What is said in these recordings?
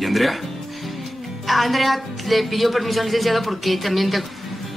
¿Y Andrea? Andrea le pidió permiso al licenciado porque también te-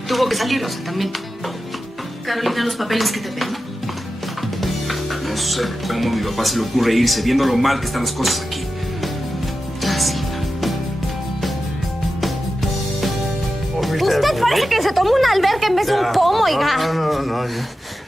tuvo que salir, o sea, también. Carolina, los papeles que te pedí. No sé cómo a mi papá se le ocurre irse viendo lo mal que están las cosas aquí. Ya sí. Usted parece que se tomó una alberca en vez de un pomo, oiga. No, no, no, no.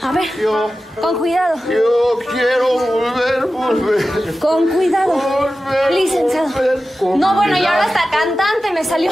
A ver, Yo, con cuidado. yo quiero volver, volver. Con cuidado. Volver, Licenciado. volver, con No, bueno, y ahora hasta cantante me salió.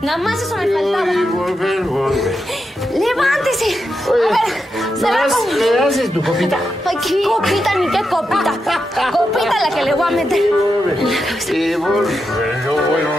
Nada más eso me Ay, faltaba. volver, volver. Levántese. Oye, A ver, se ¿me va con... ¿Me das tu copita? Ay, qué copita ni qué copita. Copita la que le voy a meter. Y volver, yo vuelvo.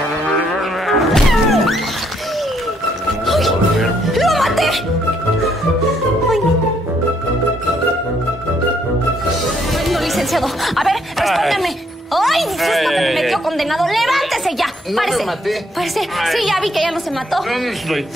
Licenciado. A ver, respóndame. ¡Ay, susto que me metió condenado! ¡Levántese ya! No me Párese. maté. Párese. Sí, ya vi que ya no se mató. ¿Dónde estoy?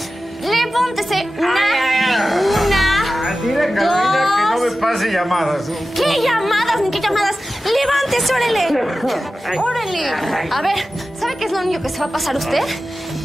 Levántese. Una. Una. Dile a Carolina que no me pase llamadas. ¿Qué llamadas? ¿Ni qué llamadas? ¡Levántese, órale! ¡Órale! A ver, ¿sabe qué es lo único que se va a pasar usted?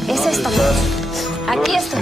Es esto. Aquí esto.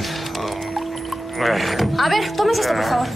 A ver, tómese esto, por favor.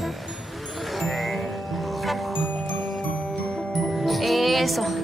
Eso.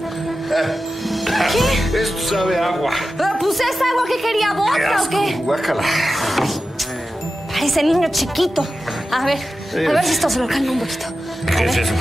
¿Qué? Esto sabe a agua. Ah, Pues es agua que quería vodka o qué? Guácala. Parece niño chiquito. A ver, a ver si esto se lo calma un poquito. ¿Qué es eso?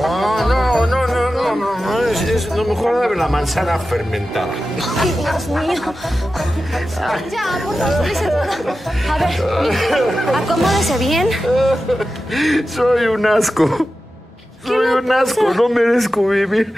No, no, no, no, no, no, no, es, es lo mejor dame la manzana fermentada. Ay, Dios mío. Ya, por favor. A ver, acomódese bien. Soy un asco. Soy un asco, no merezco vivir.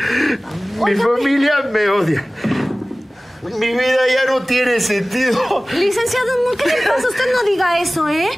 Mi familia me odia. Mi vida ya no tiene sentido. Licenciado, no, ¿qué le pasa? Usted no diga eso, ¿eh?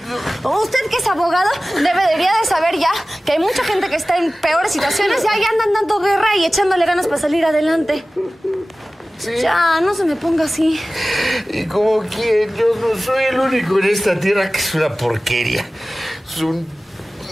Usted que es abogado debería de saber ya que hay mucha gente que está en peores situaciones y ahí andan dando guerra y echándole ganas para salir adelante. Ya, no se me ponga así. Y como quien, yo no soy el único en esta tierra que es una porquería. Es un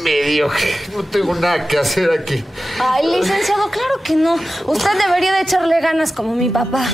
mediocre. No tengo nada que hacer aquí. Ay, licenciado, claro que no. Usted debería de echarle ganas como mi papá.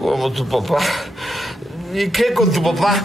Como tu papá. ¿Y qué con tu papá?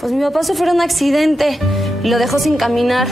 Pues mi papá sufrió un accidente y lo dejó sin caminar.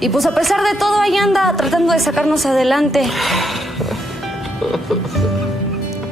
Y pues a pesar de todo, ahí anda tratando de sacarnos adelante.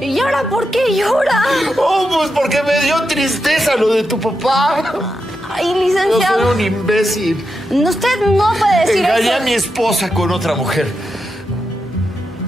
¿Y ahora por qué llora? Oh, pues porque me dio tristeza lo de tu papá. Ay, Yo soy licenciado. un imbécil. Usted no puede decir Engañé a eso. mi esposa con otra mujer.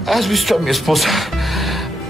¿Has visto a mi esposa?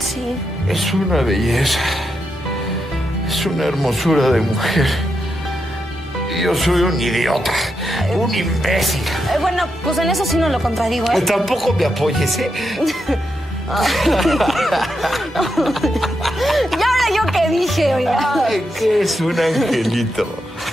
Sí. Es una belleza. Es una hermosura de mujer. Y yo soy un idiota. Un imbécil. Eh, bueno, pues en eso sí no lo contradigo, ¿eh? Tampoco me apoyes, ¿eh? dije, oiga? Ay, que es un angelito.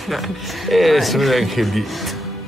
Es un angelito.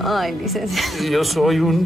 Ay, licenciado. Yo soy un...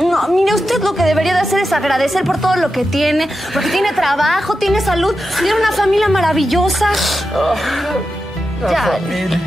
No, mire, usted lo que debería de hacer es agradecer por todo lo que tiene, porque tiene trabajo, tiene salud, tiene una familia maravillosa. La Ya. familia.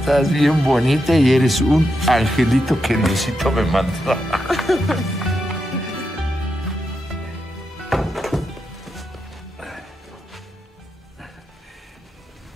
Estás bien bonita y eres un angelito que Diosito me mandó.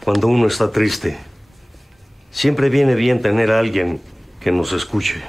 Cuando uno está triste, siempre viene bien tener a alguien que nos escuche.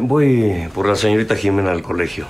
Voy por la señorita Jimena al colegio.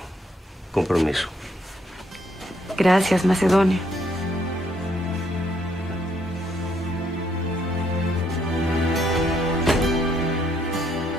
Con permiso. Gracias, Macedonio.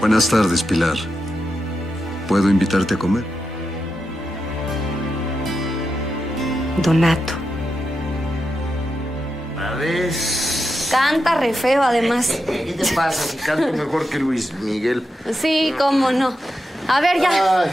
Buenas tardes, Pilar. ¿Puedo invitarte a comer? Donato. Canta re feo, además. ¿Qué te pasa si canto mejor que Luis Miguel? Sí, cómo no. A ver, ya. Ay,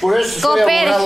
por eso Coopere.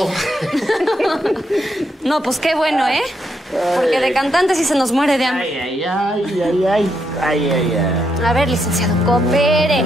No, pues qué bueno, ¿eh? Porque de cantante sí se nos muere de hambre. Ay, ay, ay, ay, ay, ay, ay, ay. A ver, licenciado, coopere.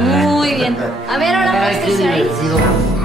Muy bien. A ver, ahora Ay,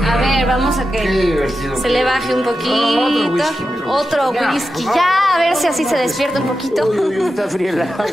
A ver, vamos a que Qué divertido. se le baje un poquito. Otro whisky, Otro. Ya, whisky. por Ya, a ver si así se despierta un poquito. Uy, uy, está fría el agua.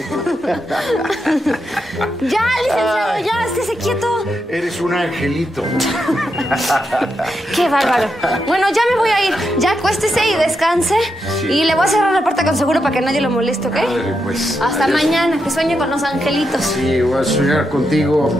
Ya, licenciado, ya, estése quieto. es un angelito. Qué bárbaro. Bueno, ya me voy a ir. Ya acuéstese y descanse. Y le voy a cerrar la puerta con seguro para que nadie lo moleste, ¿ok? Ándale, pues. Hasta Adiós. mañana, que sueñe con los angelitos. Sí, voy a soñar contigo.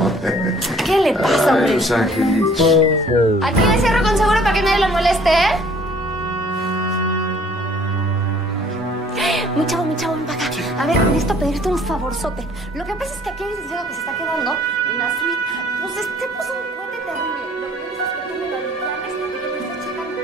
¿Qué le pasa, Ay, hombre? los angelitos. Aquí le cierro con seguro para que nadie lo moleste, ¿eh? Mi chavo, mi chavo, ven para acá. A ver, necesito pedirte un favorzote. Lo que pasa es que aquí hay un licenciado que se está quedando en la suite. Pues este puso un puente terrible. Lo que yo necesito es que tú me lo limpianes y que me estés checando.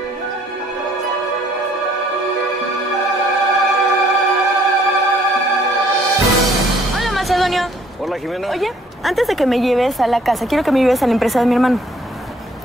Hola, Macedonio. Hola, Jimena. Oye, antes de que me lleves a la casa, quiero que me lleves a la empresa de mi hermano.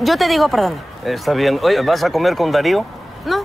Yo te digo por dónde. Está bien. Oye, ¿vas a comer con Darío? No.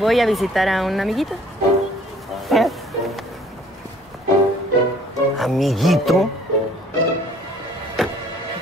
Voy a visitar a un amiguito. ¿Amiguito?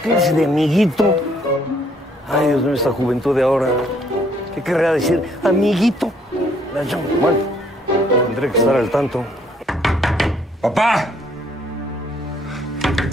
¿Qué clase de amiguito? Ay, Dios mío, esta juventud de ahora. ¿Qué querría decir? Amiguito. Bueno, tendré que estar al tanto. ¡Papá!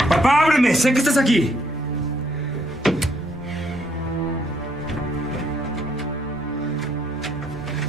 ¡Papá, ábreme! ¡Sé que estás aquí!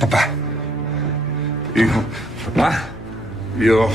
Papá. Hijo, Papá. yo.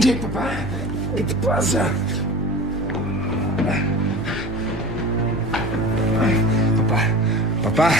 ¿Qué, papá? ¿Qué te pasa? Papá. Papá.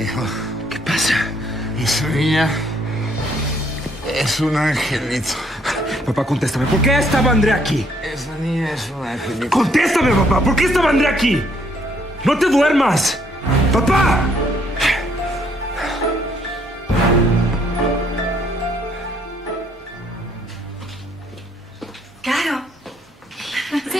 Hijo, ¿Qué pasa? esa niña es un angelito. Papá, contéstame. ¿Por qué estaba Andrea aquí? Esa niña es un angelito. Contéstame, papá. ¿Por qué estaba Andrea aquí? ¡No te duermas! ¡Papá!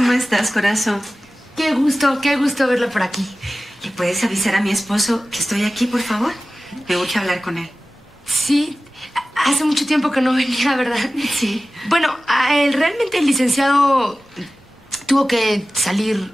¿Cómo está? ¿cómo estás, corazón? Qué gusto, qué gusto verla por aquí. ¿Le puedes avisar a mi esposo que estoy aquí, por favor? Me urge hablar con él. Sí, hace mucho tiempo que no venía, ¿verdad? Sí. Bueno, realmente el licenciado tuvo que salir.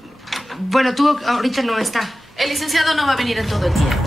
Bueno, tuvo, ahorita no está. El licenciado no va a venir en todo el día.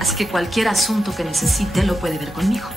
Así que cualquier asunto que necesite lo puede ver conmigo.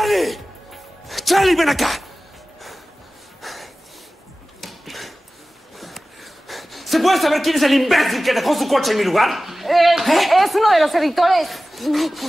¡Charlie! ¡Charlie, ven acá! ¿Se puede saber quién es el imbécil que dejó su coche en mi lugar? Es uno de los editores.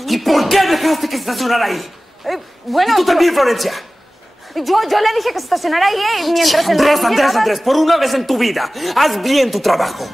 ¿Y por qué dejaste que se estacionara ahí? bueno, ¿Y tú también, Florencia? yo, yo le dije que se estacionara ahí eh, mientras el Andrés, niño Andrés, llegaba. Andrés, por una vez en tu vida, haz bien tu trabajo.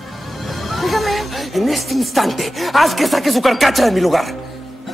Dígame. En este instante, haz que saque su carcacha de mi lugar.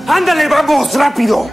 ¡Ándale, vamos, rápido!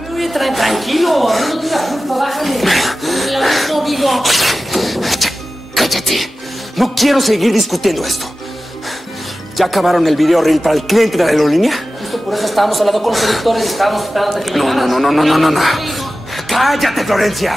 Tranquilo, no tiene la culpa, bájale. Lo mismo digo. ¡Cállate! No quiero seguir discutiendo esto. ¿Ya acabaron el video reel para el cliente de la aerolínea? Justo por eso estábamos hablando con los editores y estábamos esperando a que No, llegaras. no, no, no, no, no, no. ¡Cállate, Florencia!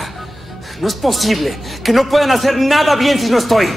No es posible que no puedan hacer nada bien si no estoy.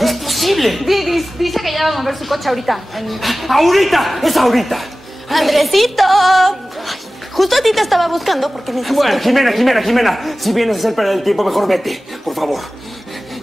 No es posible. Di- di- dice que ya va a mover su coche ahorita. En- ¡Ahorita! ¡Es ahorita! ¡Andresito! Ay, Justo a ti te estaba buscando porque necesito... Bueno, Jimena, Jimena, Jimena, si vienes a hacer perder el tiempo, mejor vete, por favor.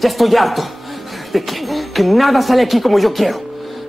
Ya estoy harto de que, que nada sale aquí como yo quiero.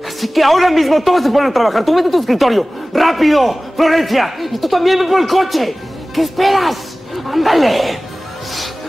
Así que ahora mismo todos se ponen a trabajar. Tú vete a tu escritorio. ¡Rápido! ¡Florencia! Y tú también ve por el coche. ¿Qué esperas? ¡Ándale!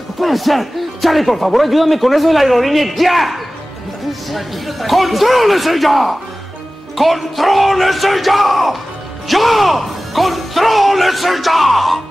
No puede ser. Charlie, por favor, ayúdame con eso de la aerolínea ya. ¡Contrólese ya! ¡Contrólese ya! ¡Ya! ¡Contrólese ya!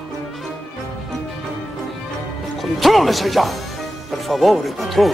¡Contrólese ya! Por favor, patrón.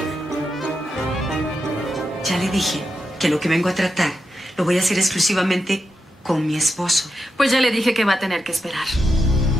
Ya le dije que lo que vengo a tratar lo voy a hacer exclusivamente con mi esposo. Pues ya le dije que va a tener que esperar.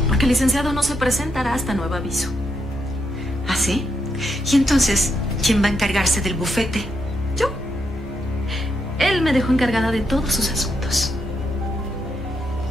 Porque el licenciado no se presentará hasta nuevo aviso. ¿Ah, sí? Y entonces, ¿quién va a encargarse del bufete? Yo. Él me dejó encargada de todos sus asuntos.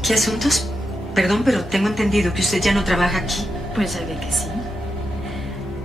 ¿Qué asuntos? Perdón, pero tengo entendido que usted ya no trabaja aquí. Pues ya ve que sí.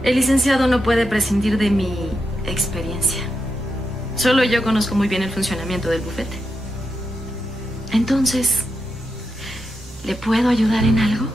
El licenciado no puede prescindir de mi experiencia. Solo yo conozco muy bien el funcionamiento del bufete. Entonces, ¿le puedo ayudar en algo?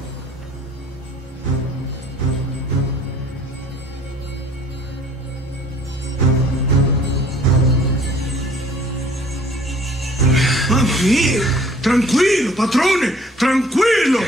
Ah, sí. Tranquilo, patrone, tranquilo.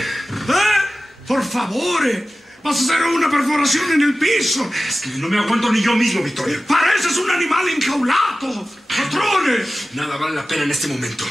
Por favore, vas a hacer una perforación en el piso. Es que no me aguanto ni yo mismo, Vittorio. Pareces un animal enjaulado. Patrone. Nada vale la pena en este momento.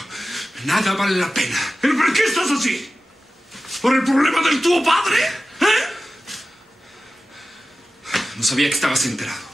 Nada vale la pena. ¿Pero por qué estás así? ¿Por el problema del tuo padre? ¿Eh? No sabía que estabas enterado.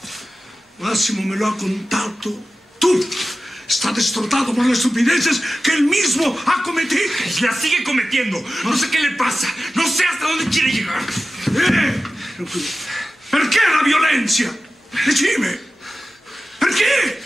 Máximo me lo ha contado. Tú estás destrozado por las estupideces que él mismo ha cometido. Y la sigue cometiendo. No sé qué le pasa. No sé hasta dónde quiere llegar. Eh, ¿Per qué la violencia? Decime. ¿Per qué?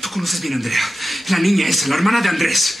Tú conoces bien a Andrea. La niña esa, la hermana de Andrés.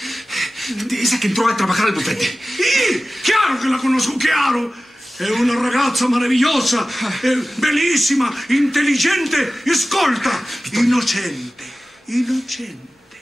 Esa que entró a trabajar al bufete. Sì, chiaro che la conosco, chiaro. È una ragazza meravigliosa, è bellissima, intelligente e scolta. Innocente, innocente.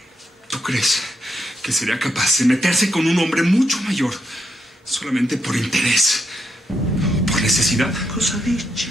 ¿Tú crees que sería capaz de meterse con un hombre mucho mayor solamente por interés? ¿Por necesidad? Cosa dici?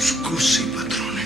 Scusi, padrone,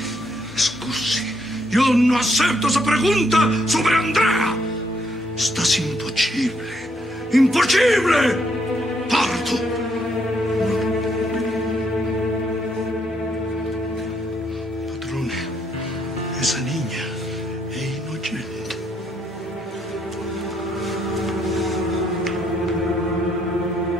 scusi. Io non accetto esa pregunta sobre Andrea. Estás imposible. Imposible. Parto.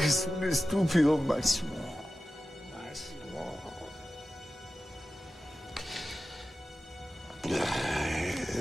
Ay, es un estúpido, Máximo. Máximo.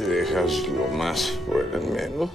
Dejas lo más por el menos.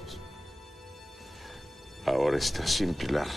Ahora estás sin Pilar.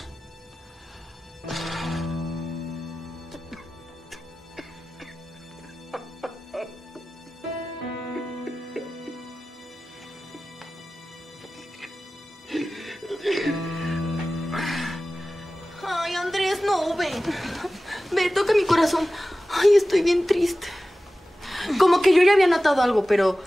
Algo, pero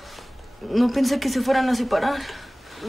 no pensé que se fueran a separar.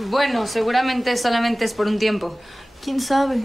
Bueno, seguramente solamente es por un tiempo. ¿Quién sabe?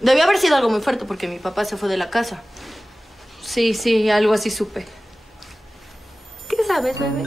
Debió haber sido algo muy fuerte porque mi papá se fue de la casa. Sí, sí, algo así supe. ¿Qué sabes, bebé?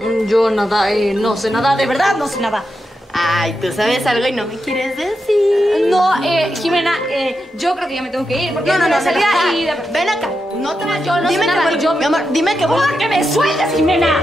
Mm, Yo nada, eh, no sé nada, de verdad no sé nada. Ay, tú sabes algo y no me quieres decir. No, eh, Jimena, eh, yo creo que ya me tengo que ir. Porque No, no, no, salida ven acá. y Ven acá. No te vas. Yo no dime sé que nada, yo- Mi amor, dime que vuelvo. ¡Que me sueltes, Jimena!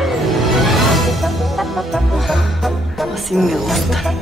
Así me gusta.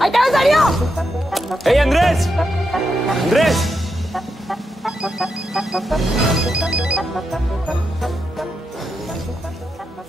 ¡Ahí te va, serio! ¡Hey, Andrés! ¡Andrés!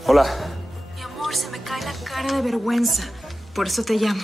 Hola. Mi amor, se me cae la cara de vergüenza. Por eso te llamo.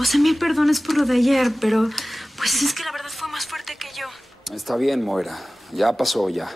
O sea, mil perdones por lo de ayer, pero pues es que la verdad fue más fuerte que yo. Está bien, Moira. Ya pasó, ya.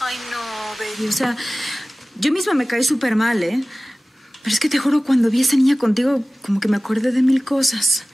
Ay, no, baby. O sea, yo misma me caí súper mal, ¿eh? Pero es que te juro, cuando vi a esa niña contigo, como que me acordé de mil cosas.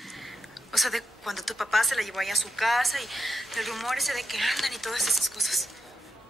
O sea, de cuando tu papá se la llevó allá a su casa y del rumor ese de que andan y todas esas cosas.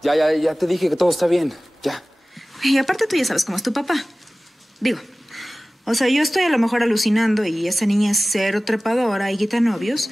Ya, ya, ya te dije que todo está bien. Ya. Y aparte tú ya sabes cómo es tu papá. Digo, o sea, yo estoy a lo mejor alucinando y esa niña es cero trepadora y quita novios.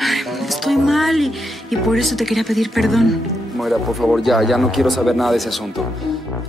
Ay, estoy mal y, y por eso te quería pedir perdón. Moira, por favor, ya, ya no quiero saber nada de ese asunto.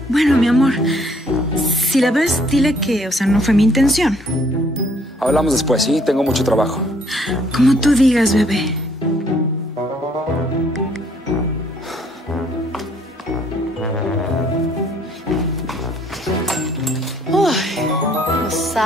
Bueno, mi amor, si la ves, dile que, o sea, no fue mi intención. Hablamos después, ¿sí? Tengo mucho trabajo. Como tú digas, bebé.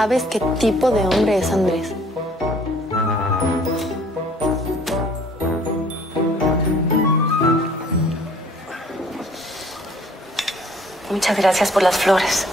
Sabes qué tipo de hombre es Andrés. Muchas gracias por las flores.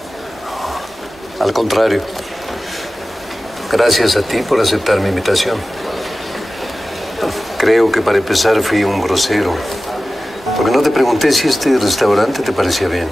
Al contrario. Gracias a ti por aceptar mi invitación. Creo que para empezar fui un grosero. Porque no te pregunté si este restaurante te parecía bien.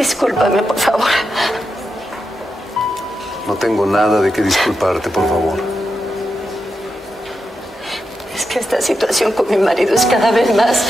Discúlpame, por favor. No tengo nada de qué disculparte, por favor. Es que esta situación con mi marido es cada vez más.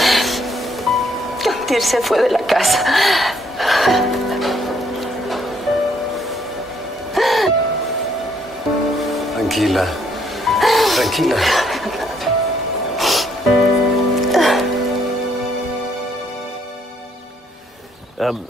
Antier se fue de la casa. Tranquila. Tranquila.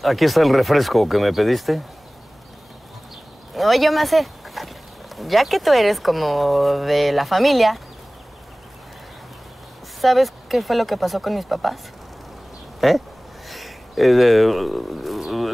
Aquí está el refresco que me pediste. Oye, Mase, ya que tú eres como de la familia, ¿sabes qué fue lo que pasó con mis papás? ¿Eh? Eh,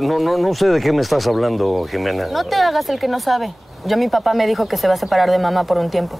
no, no, no sé de qué me estás hablando, Jimena. No te hagas el que no sabe. Yo, mi papá me dijo que se va a separar de mamá por un tiempo.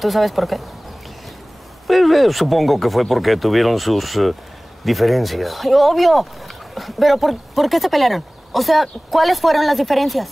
¿Tú sabes por qué? Pues, eh, supongo que fue porque tuvieron sus eh, diferencias. Ay, obvio. Pero ¿por, por qué se pelearon? O sea, ¿cuáles fueron las diferencias?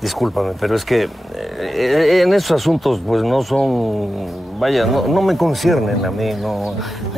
Discúlpame, pero es que eh, en esos asuntos, pues no son. Vaya, no, no me conciernen a mí, no.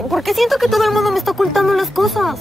¿Por qué siento que todo el mundo me está ocultando las cosas?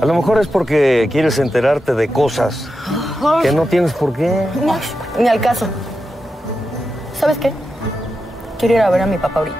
A lo mejor es porque quieres enterarte de cosas que no tienes por qué. Ni, ni al caso. ¿Sabes qué? Quiero ir a ver a mi papá ahorita.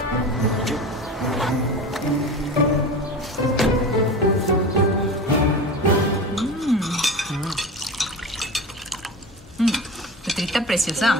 Preciosa.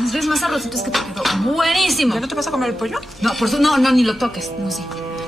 Nos ves más sabrositos que te quedó. Buenísimo. ¿Ya no te vas a comer el pollo? No, por eso, no, no, ni lo toques. No, sí.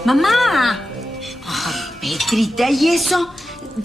¡Mamá! Petrita, ¿y eso?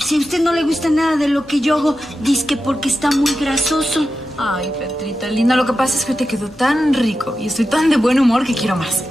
Si a usted no le gusta nada de lo que yo hago, dice que porque está muy grasoso. Ay, Petrita, linda, lo que pasa es que te quedó tan rico y estoy tan de buen humor que quiero más.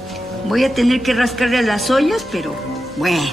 Voy a tener que rascarle a las ollas, pero bueno.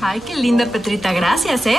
Ay, qué linda, Petrita, gracias, ¿eh?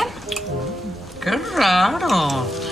Qué raro.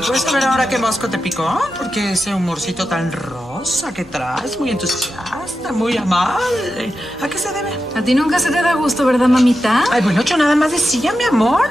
¿Se puede saber ahora qué mosco te picó? Porque ese humorcito tan rosa que traes, muy entusiasta, muy amable. ¿A qué se debe? A ti nunca se te da gusto, ¿verdad, mamita? Ay, bueno, yo nada más decía, mi amor.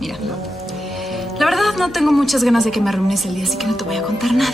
Mira, la verdad no tengo muchas ganas de que me arruines el día, así que no te voy a contar nada.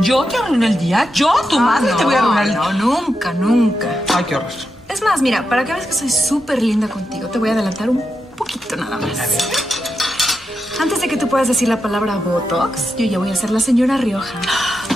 ¿Yo te arruiné el día? ¿Yo, tu Ah, madre, no, te voy a arruinar el No, nunca, nunca. Ay, qué horror. Es más, mira, para que veas que soy súper linda contigo, te voy a adelantar un poquito nada más. Antes de que tú puedas decir la palabra Botox, yo ya voy a ser la señora Rioja.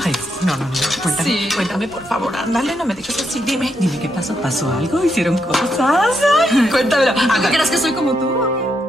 Ay, no, no, no. Cuéntame, cuéntame, por favor. Ándale, no me digas así. Dime, dime qué pasó. ¿Pasó algo? ¿Hicieron cosas? Ay, cuéntamelo. ¿Tú Ándale. crees que soy como tú?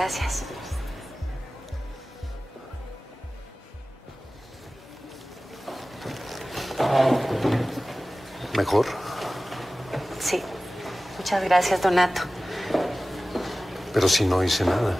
Gracias. ¿Mejor? Sí. Muchas gracias, Donato. Pero si no hice nada.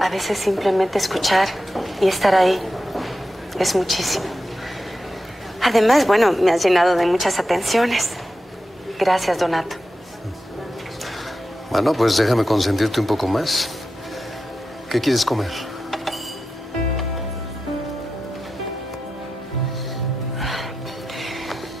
A veces simplemente escuchar y estar ahí es muchísimo. Además, bueno, me has llenado de muchas atenciones. Gracias, Donato. Bueno, pues déjame consentirte un poco más. ¿Qué quieres comer?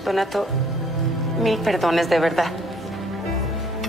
Donato, mil perdones de verdad.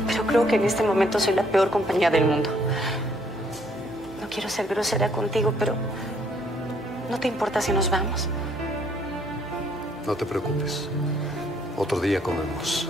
Pero creo que en este momento soy la peor compañía del mundo. No quiero ser grosera contigo, pero ¿no te importa si nos vamos? No te preocupes. Otro día comemos.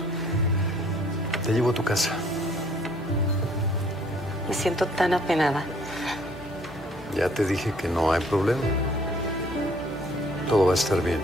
Te llevo a tu casa. Me siento tan apenada. Ya te dije que no hay problema. Todo va a estar bien.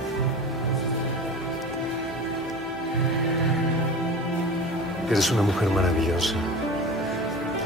Eres una mujer maravillosa.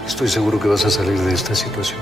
Estoy seguro que vas a salir de esta situación.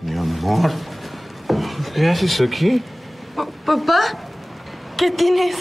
Mi amor, ¿qué haces aquí? ¿Papá? ¿Qué tienes?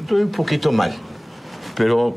Estoy un poquito mal, pero...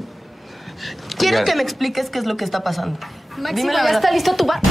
Quiero Ya. que me expliques qué es lo que está pasando. Máximo, ya está listo tu bar.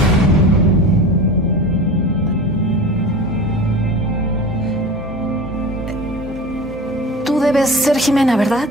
Tú debes ser Jimena, ¿verdad?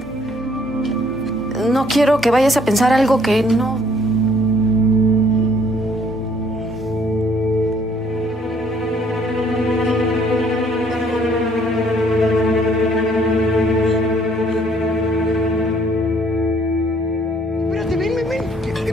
No quiero que vayas a pensar algo que no.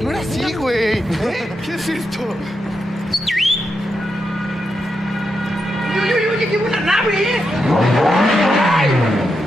No era así, güey. ¿Eh? ¿Qué es esto? Oye, oye, oye, qué buena nave, ¿eh? ¡Ay!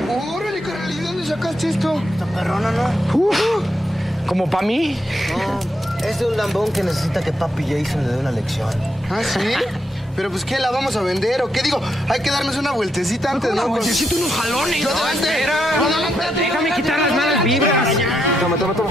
Órale, carnal, ¿y dónde sacaste esto? Esta perrona, ¿no? Uf, ¿Como para mí? No, es de un lambón que necesita que papi Jason le dé una lección. ¿Ah, sí? Pero pues, ¿qué? ¿La vamos a vender o qué? Digo, hay que darnos una vueltecita antes, Una ¿no? vueltecita, unos jalones. Yo No, adelante. No, no, espérate, Déjame quitar las malas vibras. Toma, toma, toma.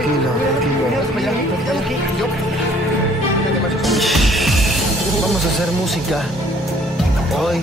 Tranquilo, tranquilo. Vamos a hacer música. Hoy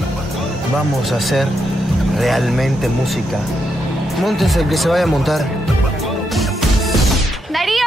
vamos a hacer realmente música. Móntense el que se vaya a montar. Darío.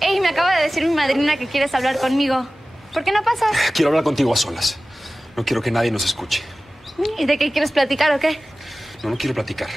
Ey, me acaba de decir mi madrina que quieres hablar conmigo. ¿Por qué no pasas? Quiero hablar contigo a solas. No quiero que nadie nos escuche. ¿Y de qué quieres platicar o qué? No, no quiero platicar.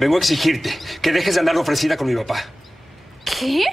Vengo a exigirte que dejes de andar ofrecida con mi papá. ¿Qué?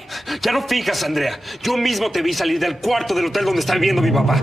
Ya no fijas, Andrea. Yo mismo te vi salir del cuarto del hotel donde está viviendo mi papá.